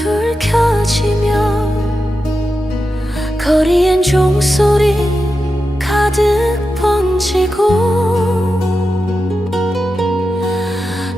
불둘 켜지며 거리엔 종소리 가득 번지고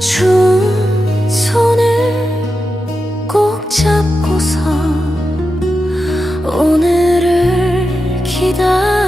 준 손을 꼭 잡고서 오늘을 기다려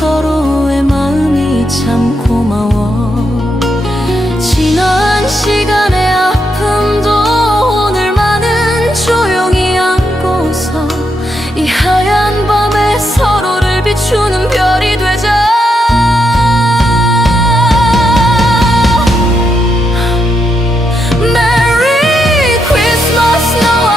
solo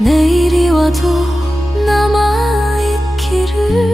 내일이 와도 남아있기를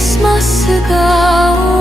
Christmas ago